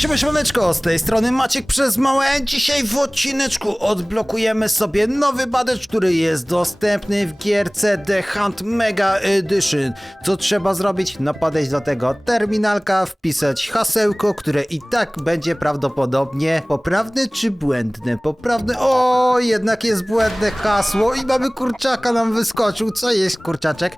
Siema, siemaneczko, z tej strony Maciek przez małe. Dzisiaj w odcineczku odblokujemy sobie nowy badacz, który jest dostępny w gierce The Hunt Mega Edition. Co trzeba zrobić? No podejść do tego terminalka, wpisać hasełko, które i tak będzie prawdopodobnie poprawne czy błędne? Poprawne? O, jednak jest błędne hasło i mamy kurczaka nam wyskoczył. Co jest kurczaczek?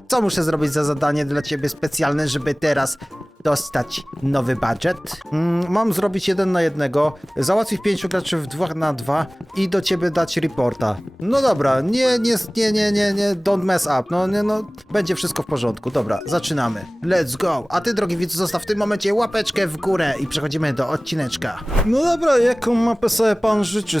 Co muszę zrobić za zadanie dla ciebie specjalne, żeby teraz dostać nowy budżet. Mm, mam zrobić jeden na jednego, załatwić pięciu graczy w dwa na dwa i do ciebie dać reporta. No dobra, nie, nie, nie, nie, nie, nie, don't mess up, no, nie, no, będzie wszystko w porządku. Dobra, zaczynamy. Let's go. A ty, drogi widzu, zostaw w tym momencie łapeczkę w górę i przechodzimy do odcineczka. No dobra, jaką mapę sobie pan życzy?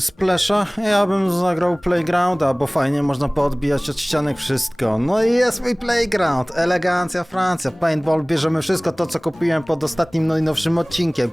Splasha? Ja bym zagrał Playgrounda, bo fajnie można poodbijać od ścianek wszystko. No i jest mój Playground. Elegancja Francja, paintball, bierzemy wszystko to, co kupiłem pod ostatnim najnowszym odcinkiem.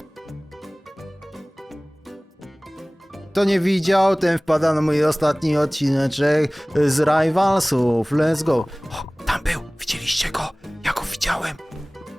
Kto nie widział, ten wpada na mój ostatni odcineczek z Rivalsów. Let's go. O, tam był. Widzieliście go? Ja go widziałem.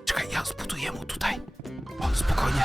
Czekaj, ja zbuduję mu tutaj. O, spokojnie.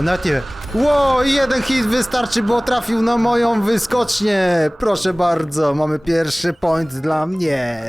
Nawet nie. Ło, jeden hit wystarczy, bo trafił na moją wyskocznię. Proszę bardzo, mamy pierwszy point dla mnie.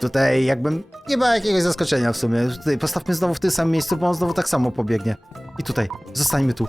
Tutaj jakbym... Nie ma jakiegoś zaskoczenia w sumie. Tutaj postawmy znowu w tym samym miejscu, bo on znowu tak samo pobiegnie. I tutaj, zostańmy tu.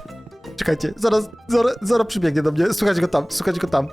Czekajcie, zaraz, zaraz, zaraz przybiegnie do mnie. Słuchajcie go tam, słuchajcie go tam.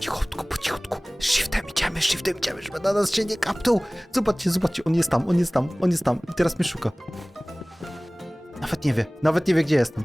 Cichutku, po cichutku. Shiftem idziemy, shiftem idziemy, żeby na nas się nie kapnął. Zobaczcie, zobaczcie, on jest tam, on jest tam, on jest tam. I teraz mnie szuka. Nawet nie wie, nawet nie wie, gdzie jestem.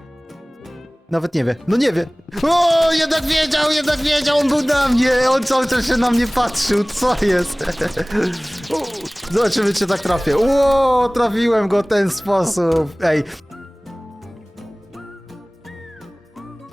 Nawet nie wie. No nie wie. O, jednak wiedział, jednak wiedział, on był na mnie. On cały czas się na mnie patrzył. Co jest? Zobaczymy, czy tak trafię. Ło, trafiłem go w ten sposób. Ej.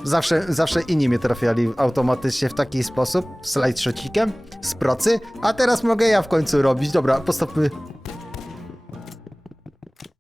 Zawsze, zawsze inni mnie trafiali automatycznie w taki sposób, slajd szocikiem, z procy, a teraz mogę ja w końcu robić. Dobra, postawmy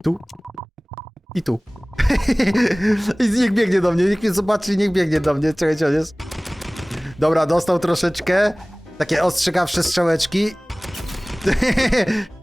tu i tu. I niech biegnie do mnie, niech mnie zobaczy niech biegnie do mnie. Czekajcie, on jest. Dobra, dostał troszeczkę. Takie ostrzegawcze strzałeczki.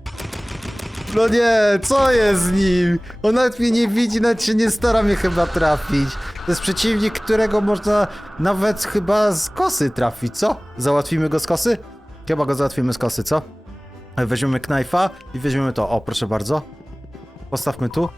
No nie, co jest z nim? On nawet mnie nie widzi, nawet się nie stara mnie chyba trafić. To jest przeciwnik, którego można nawet chyba z kosy trafić, co? Załatwimy go z kosy? Chyba go załatwimy z kosy, co? Weźmiemy knajfa i weźmiemy to. O, proszę bardzo. Postawmy tu.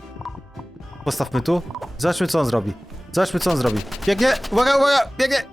Postawmy tu. Zobaczmy, co on zrobi. Zobaczmy, co on zrobi. Biegnie! Uwaga, uwaga! Biegnie!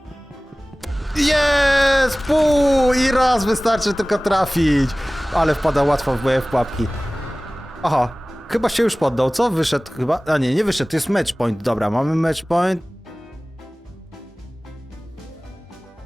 Jest! Pół! I raz wystarczy tylko trafić. Ale wpada łatwo w moje pułapki. Aha. Chyba się już poddał, co? Wyszedł chyba. A nie, nie wyszedł, jest match point. Dobra, mamy match point.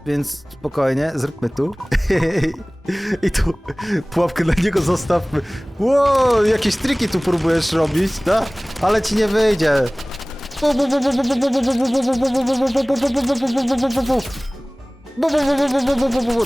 Więc spokojnie, zróbmy tu. I tu pułapkę dla niego zostawmy. Wow, jakieś triki tu próbujesz robić, tak? Ale ci nie wyjdzie.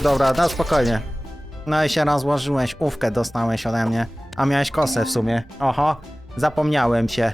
Dobra, na spokojnie. No i się rozłożyłeś, ówkę dostałeś ode mnie. A miałeś kosę w sumie. Oho, zapomniałem się.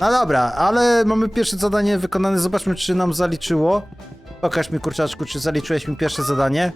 No dobra, ale mamy pierwsze zadanie wykonane. Zobaczmy, czy nam zaliczyło. Pokaż mi, kurczaczku, czy zaliczyłeś mi pierwsze zadanie.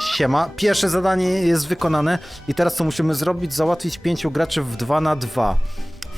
Siema. Pierwsze zadanie jest wykonane. I teraz co musimy zrobić? Załatwić pięciu graczy w 2 na 2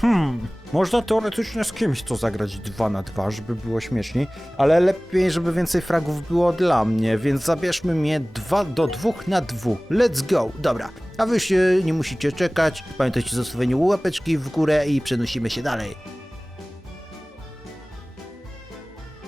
Hmm, można teoretycznie z kimś to zagrać 2 na 2 żeby było śmieszniej, ale lepiej, żeby więcej fragów było dla mnie, więc zabierzmy mnie 2 do 2 na 2. Let's go! Dobra, a wy się nie musicie czekać. Pamiętajcie o zostawieniu łapeczki w górę i przenosimy się dalej.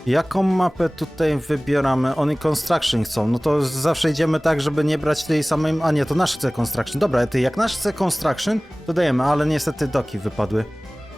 Jaką mapę tutaj wybieramy? Oni Construction chcą, no to zawsze idziemy tak, żeby nie brać tej samej... A nie, to nasz chce Construction. Dobra, ty jak nasz chce Construction, to dajemy, ale niestety doki wypadły.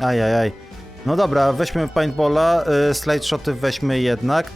Ajajaj. No dobra, weźmy Paintballa, y, slide shoty weźmy jednak.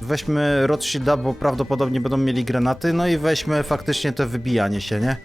Weźmy Rothschilda, bo prawdopodobnie będą mieli granaty, no i weźmy faktycznie to wybijanie się, nie?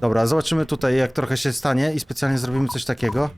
Dobra, zobaczymy tutaj jak trochę się stanie i specjalnie zrobimy coś takiego.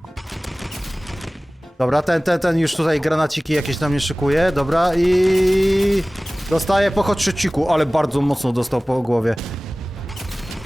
Dobra, ten, ten, ten już tutaj granaciki jakieś na mnie szykuje, dobra i... Dostaje po trzeciku, ale bardzo mocno dostał po głowie.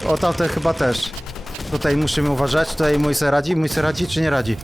O, tamten chyba też. Tutaj musimy uważać, tutaj mój se radzi, mój se radzi czy nie radzi?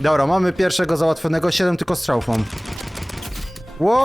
Dobra, mamy pierwszego załatwionego, 7 tylko strzałów mam. Wow!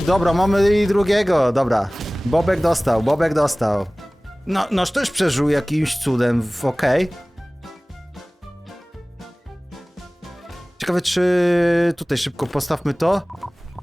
Dobra, mamy i drugiego, dobra. Bobek dostał, Bobek dostał. No, noż też przeżył jakimś cudem okej. Ciekawe, czy tutaj szybko postawmy to.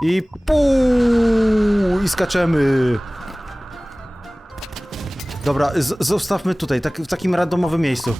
I pół i skaczemy. Dobra, zostawmy tutaj, tak, w takim randomowym miejscu.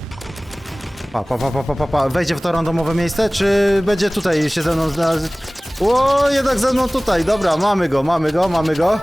Pa, pa, pa, pa, pa, pa. Wejdzie w to randomowe miejsce, czy będzie tutaj się ze mną znaleźć? O, jednak ze mną tutaj. Dobra, mamy go, mamy go, mamy go.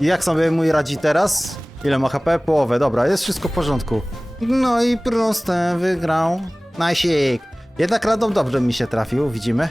I jak sobie mój radzi teraz? Ile ma HP? Połowę, dobra, jest wszystko w porządku. No i proste, wygrał. Najsik. Jednak random dobrze mi się trafił, widzimy.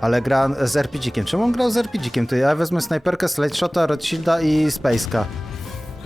Ale gra z RPG-kiem. Czemu on grał z RPG-kiem? To ja wezmę snajperkę, slide shota, red shielda i space'a.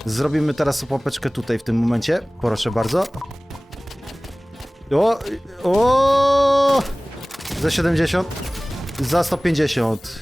Zrobimy teraz popeczkę tutaj w tym momencie. Proszę bardzo. O! O! Za 70. Za 150.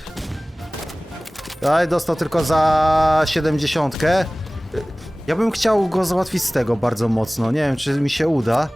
Aj, dostał tylko za 70. Ja bym chciał go załatwić z tego bardzo mocno. Nie wiem, czy mi się uda.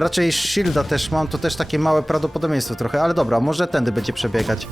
Raczej shielda też mam, to też takie małe prawdopodobieństwo trochę, ale dobra, może tędy będzie przebiegać.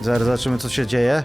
Zaraz zobaczymy, co się dzieje.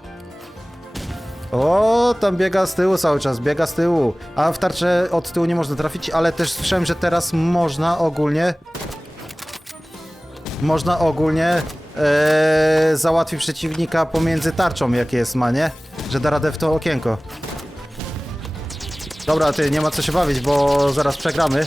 O, tam biega z tyłu cały czas, biega z tyłu. A w tarczę od tyłu nie można trafić, ale też słyszałem, że teraz można ogólnie... Można ogólnie e, załatwić przeciwnika pomiędzy tarczą, jak jest ma, nie? Że da radę w to okienko. Dobra, ty, nie ma co się bawić, bo zaraz przegramy.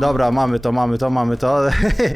Dobra, mamy to, mamy to, mamy to.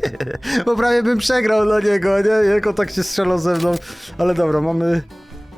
Bo prawie bym przegrał dla niego, nie? Jak on tak się strzelał ze mną. Ale dobra, mamy...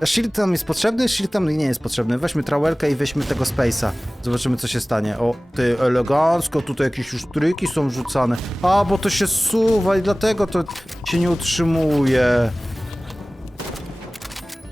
Shield tam jest potrzebny? Shield tam nie jest potrzebny. Weźmy trałelkę i weźmy tego Space'a. Zobaczymy, co się stanie. O, ty, elegancko, tutaj jakieś już tryki są rzucane. A, bo to się suwa i dlatego to się nie utrzymuje.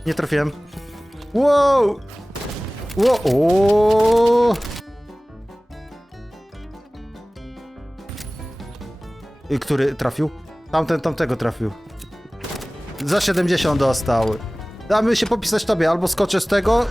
Nie trafiłem. Wow! Wow! O! Y, Który trafił? Tamten, tamtego trafił. Za 70 dostał. Damy się popisać tobie, albo skoczę z tego.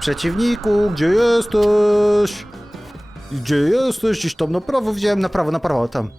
Przeciwniku, gdzie jesteś? Gdzie jesteś? Gdzieś tam na prawo widziałem, na prawo, na prawo, tam.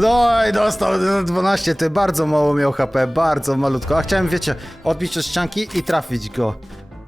No i dostał 12, ty bardzo mało miał HP, bardzo malutko. A chciałem, wiecie, odbić od ścianki i trafić go.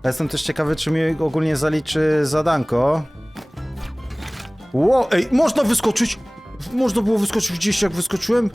Ja Jestem też ciekawy, czy mi ogólnie zaliczy zadanko. Ło, ej, można wyskoczyć! Można było wyskoczyć gdzieś, jak wyskoczyłem?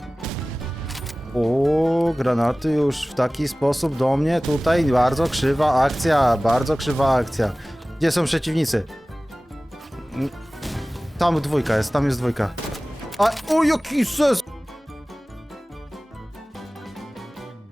O, granaty już w taki sposób do mnie tutaj. Bardzo krzywa akcja, bardzo krzywa akcja. Gdzie są przeciwnicy? Tam dwójka jest, tam jest dwójka. A, o jaki ses!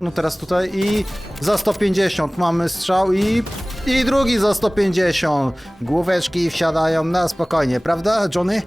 No teraz tutaj i za 150 mamy strzał i... I drugi za 150. Główeczki wsiadają na spokojnie, prawda, Johnny?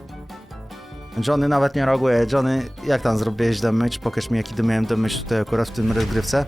Johnny nawet nie reaguje. Johnny, jak tam zrobiłeś damage? Pokaż mi jaki miałem damage tutaj akurat w tym rozgrywce.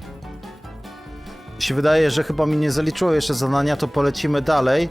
Się wydaje, że chyba mi nie zaliczyło jeszcze zadania, to polecimy dalej.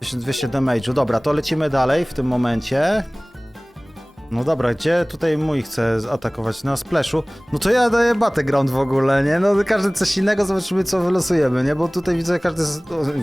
1200 damage'u. Dobra, to lecimy dalej w tym momencie. No dobra, gdzie tutaj mój chce zaatakować? Na splashu? No to ja daję battleground w ogóle, nie? No każdy coś innego, zobaczymy co wylosujemy, nie? Bo tutaj widzę każdy...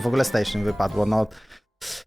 W ogóle station wypadło, no.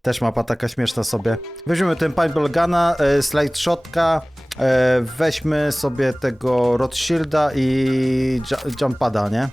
Też mapa taka śmieszna sobie. Weźmiemy ten paintball guna, e, slide shotka, e, weźmy sobie tego Rothschilda i ju- jumpada, nie?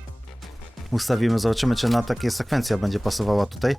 Ustawimy, zobaczymy, czy na takie sekwencja będzie pasowała tutaj.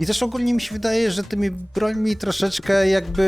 I też ogólnie mi się wydaje, że tymi brońmi troszeczkę jakby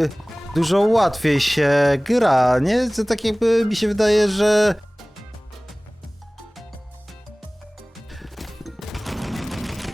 yy, dużo łatwiej się gra, nie? To tak jakby mi się wydaje, że...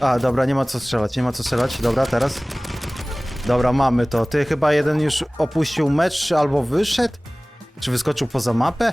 A, dobra, nie ma co strzelać, nie ma co strzelać. Dobra, teraz. Dobra, mamy to. Ty chyba jeden już opuścił mecz albo wyszedł? Czy wyskoczył poza mapę?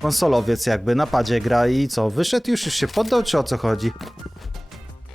Konsolowiec jakby na padzie gra i co? Wyszedł już, już się poddał, czy o co chodzi?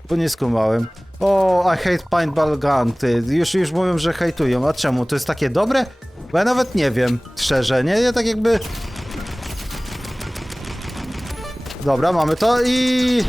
Bo nie skumałem. O, I hate paintball gun, ty. Już, już mówią, że hejtują. A czemu? To jest takie dobre? Bo ja nawet nie wiem, szczerze, nie? Ja tak jakby... Dobra, mamy to i...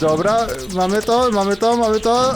Dobra, mamy to, mamy to, mamy to.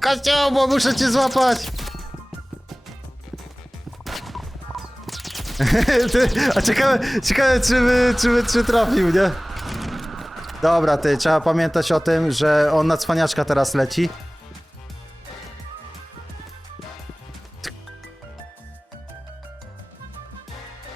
Kościół, bo muszę cię złapać. ty, a ciekawe, ciekawe czy, by, czy, by, czy trafił, nie? Dobra, ty, trzeba pamiętać o tym, że on na cwaniaczka teraz leci.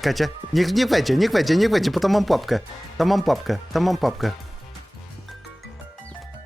Czekajcie, niech, niech wejdzie, niech wejdzie, niech wejdzie, bo tam mam pułapkę. Tam mam pułapkę, tam mam pułapkę.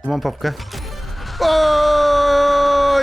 Tu mam pułapkę.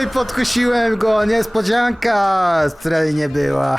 Podkusiłem go, niespodzianka, z której nie była.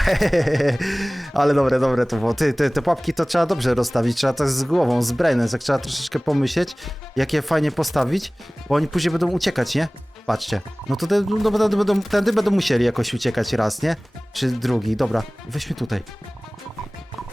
Ale dobre, dobre to było. Ty, ty, te pułapki to trzeba dobrze rozstawić, trzeba tak z głową, z brainem, tak trzeba troszeczkę pomyśleć, jak je fajnie postawić, bo oni później będą uciekać, nie? Patrzcie. No to te, no, tędy, będą, tędy będą musieli jakoś uciekać raz, nie? Czy drugi. Dobra, weźmy tutaj.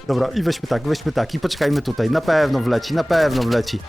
Dobra, i weźmy tak, weźmy tak i poczekajmy tutaj. Na pewno wleci, na pewno wleci.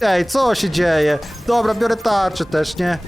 Ej, co się dzieje? Dobra, biorę tarczę też, nie?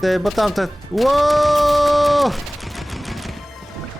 Ty, bo tamte... Wow!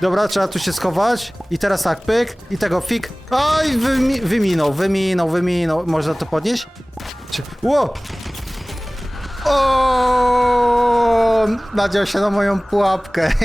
Dobra, trzeba tu się schować. I teraz tak, pyk. I tego fik. Oj, wymi wyminął, wyminął, wyminął. Można to podnieść? Czy... Ło! O! Nadział się na moją pułapkę.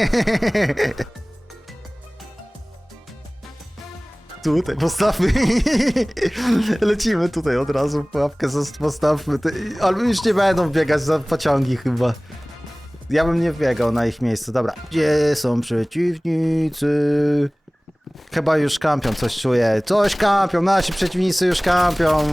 Tutaj postawmy. Lecimy tutaj od razu. Pułapkę postawmy. Ale już nie będą biegać za pociągi chyba. Ja bym nie biegał na ich miejscu. Dobra. Gdzie są przeciwnicy? Chyba już kampią, coś czuję. Coś kampią, nasi przeciwnicy już kampią.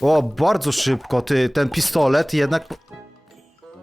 O, bardzo szybko, ty, ten pistolet jednak...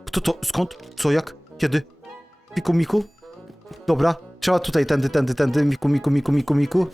Kto to? Skąd? Co, jak? Kiedy? Miku, miku? Dobra, trzeba tutaj, tędy, tędy, tędy, miku, miku, miku, miku, miku.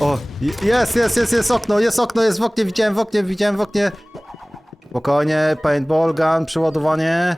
O, je- jest, jest, jest, jest okno, jest okno, jest w oknie, widziałem w oknie, widziałem w oknie. Spokojnie, paintball gun, przeładowanie.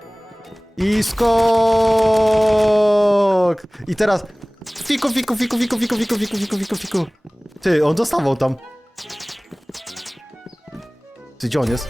I skok! I teraz... Fiku, fiku, fiku, fiku, fiku, fiku, fiku, fiku, fiku, fiku. Ty, on dostawał tam. Ty, gdzie on jest?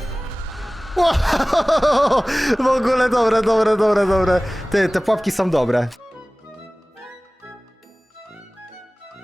Wow! W ogóle dobre, dobre, dobre, dobre. Ty, te pułapki są dobre.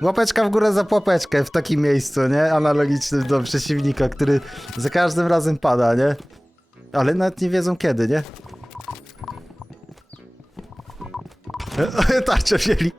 Łapeczka w górę za pułapeczkę w takim miejscu, nie? Analogicznym do przeciwnika, który za każdym razem pada, nie? Ale nawet nie wiedzą kiedy, nie? Tarcze wzięli.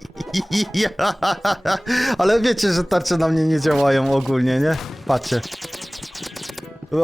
Ale wiecie, że tarcze na mnie nie działają ogólnie, nie? Patrzcie.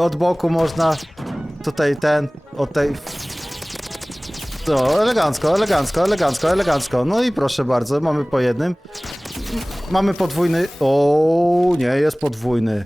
Od boku można tutaj ten, od tej... No, elegancko, elegancko, elegancko, elegancko. No i proszę bardzo, mamy po jednym. Mamy podwójny... O, nie, jest podwójny.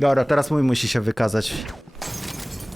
Dobra, teraz mój musi się wykazać.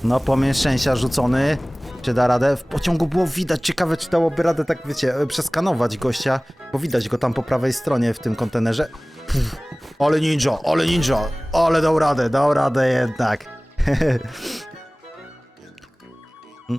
No, płomień szczęścia rzucony. Czy da radę? W pociągu było widać. Ciekawe, czy dałoby radę tak, wiecie, przeskanować gościa, bo widać go tam po prawej stronie w tym kontenerze. Pff, ale ninja, ale ninja, ale dał radę, dał radę jednak.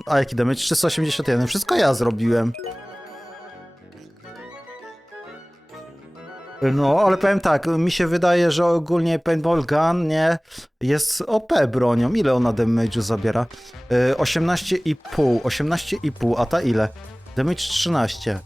A jaki damage? 381. Wszystko ja zrobiłem. No, ale powiem tak, mi się wydaje, że ogólnie Paintball Gun, nie, jest OP bronią. Ile ona damage'u zabiera? Yy, 18,5, 18,5, a ta ile? Damage 13.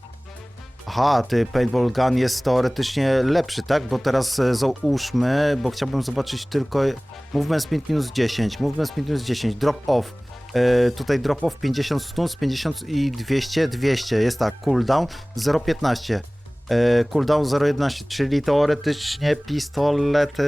Aha, ty Paintball Gun jest teoretycznie lepszy, tak? Bo teraz e, załóżmy, bo chciałbym zobaczyć tylko movement speed minus 10, movement speed minus 10, drop off. E, tutaj drop off 50 stuns, 50 i 200, 200. Jest tak, cooldown 0,15. E, cooldown 0,11, czyli teoretycznie pistolet e,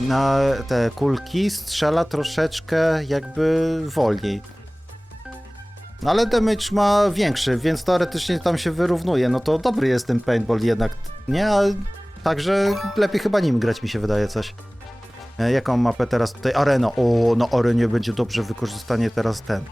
na te kulki strzela troszeczkę jakby wolniej. No ale damage ma większy, więc teoretycznie tam się wyrównuje. No to dobry jest ten paintball jednak, nie? Ale także lepiej chyba nim grać mi się wydaje coś. E, jaką mapę teraz tutaj? Arena. O, na arenie będzie dobrze wykorzystanie teraz ten.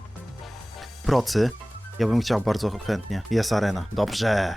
Procy. Ja bym chciał bardzo chętnie. Jest arena. Dobrze.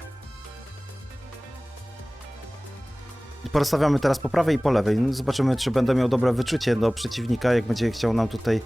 Porozstawiamy teraz po prawej i po lewej. No, Zobaczymy, czy będę miał dobre wyczucie do przeciwnika, jak będzie chciał nam tutaj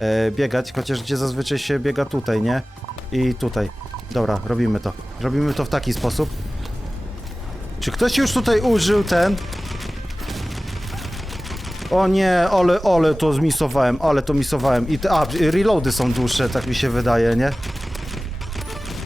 e, biegać, chociaż gdzie zazwyczaj się biega tutaj, nie? I tutaj. Dobra, robimy to. Robimy to w taki sposób. Czy ktoś już tutaj użył ten? O nie, ale, ale to zmisowałem, ale to misowałem. I te, a, reloady są dłuższe, tak mi się wydaje, nie?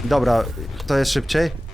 Dobra, to jest szybciej.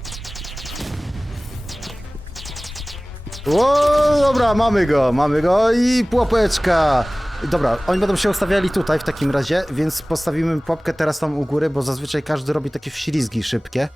O, dobra, mamy go, mamy go i pułapeczka. Dobra, oni będą się ustawiali tutaj w takim razie, więc postawimy pułapkę teraz tam u góry, bo zazwyczaj każdy robi takie wślizgi szybkie.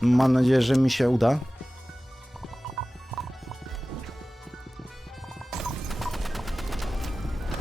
Mam nadzieję, że mi się uda.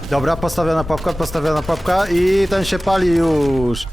Dobra, postawiona pułapka, postawiona pułapka i ten się pali już.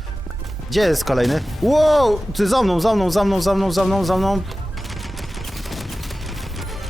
Gdzie jest kolejny? Wow! Ty za mną, za mną, za mną, za mną, za mną, za mną.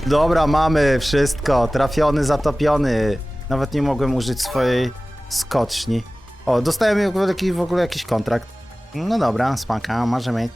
Dobra, mamy wszystko. Trafiony, zatopiony. Nawet nie mogłem użyć swojej skoczni. O, dostałem w ogóle jakiś, kontrakt. No dobra, spaka, możemy.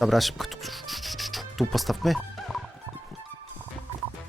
Dobra, szybko. Tu, tu postawmy.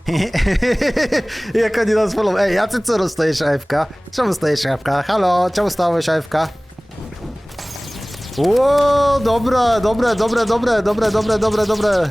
Jak oni nas wolą. Ej, a ty co rozstajesz AFK? Czemu stajesz AFK? Halo, czemu stałeś AFK? Ło, dobre, dobre, dobre, dobre, dobre, dobre, dobre, dobre.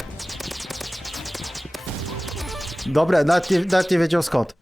Dobre, nawet nie, nawet nie wiedział skąd.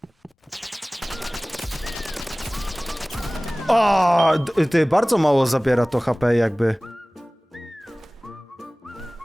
O, ty, bardzo mało zabiera to HP jakby.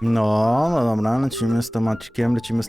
No, no dobra, lecimy z tomacikiem, lecimy z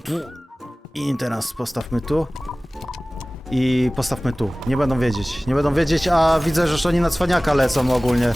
tu. I teraz postawmy tu. I postawmy tu. Nie będą wiedzieć. Nie będą wiedzieć, a widzę, że oni na cwaniaka lecą ogólnie.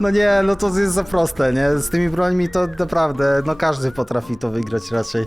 No nie, no to jest za proste, nie? Z tymi brońmi to naprawdę, no każdy potrafi to wygrać raczej.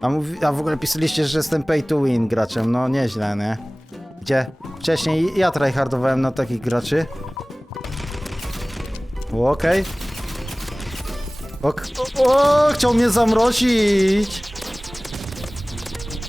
A, mówi, a w ogóle pisaliście, że jestem pay to win graczem, no nieźle, nie? Gdzie? Wcześniej ja tryhardowałem na takich graczy. O, Okej. Ok. O, chciał mnie zamrozić!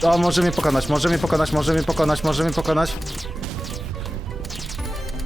O, może mnie pokonać, może mnie pokonać, może mnie pokonać, może mnie pokonać.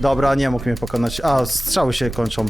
Dobra, nie mógł mnie pokonać. A, strzały się kończą.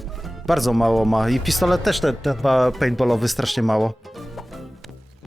Bardzo mało ma. I pistolet też ten, ten ma paintballowy strasznie mało.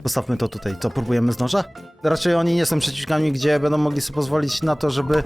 Postawmy to tutaj. Co, próbujemy z noża? Raczej oni nie są przeciwnikami, gdzie będą mogli sobie pozwolić na to, żeby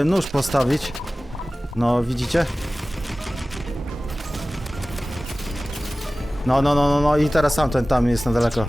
e, nóż postawić. No, widzicie? No, no, no, no, no i teraz sam ten tam jest na daleko.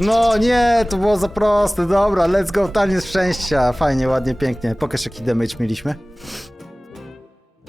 No nie, to było za proste. Dobra, let's go, taniec szczęścia. Fajnie, ładnie, pięknie. Pokaż jaki damage mieliśmy.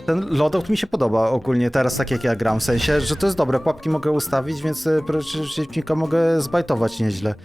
Ten loadout mi się podoba ogólnie teraz, tak jak ja gram, w sensie, że to jest dobre. Pułapki mogę ustawić, więc e, przeciwnika mogę zbajtować nieźle.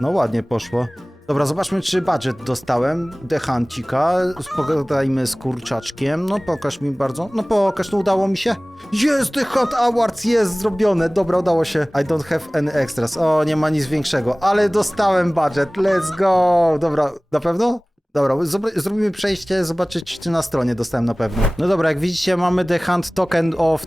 No ładnie poszło. Dobra, zobaczmy, czy budget dostałem. Dechancika, pogadajmy z kurczaczkiem. No pokaż mi bardzo. No pokaż, no udało mi się. Jest, The Hunt Awards jest zrobione. Dobra, udało się. I don't have any extras. O, nie ma nic większego, ale dostałem budget. Let's go. Dobra, na pewno? Dobra, zrobimy przejście, zobaczyć czy na stronie dostałem na pewno. No dobra, jak widzicie mamy The Hunt Token o w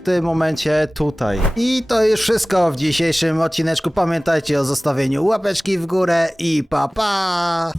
tym momencie tutaj. I to już wszystko w dzisiejszym odcineczku. Pamiętajcie o zostawieniu łapeczki w górę i pa pa!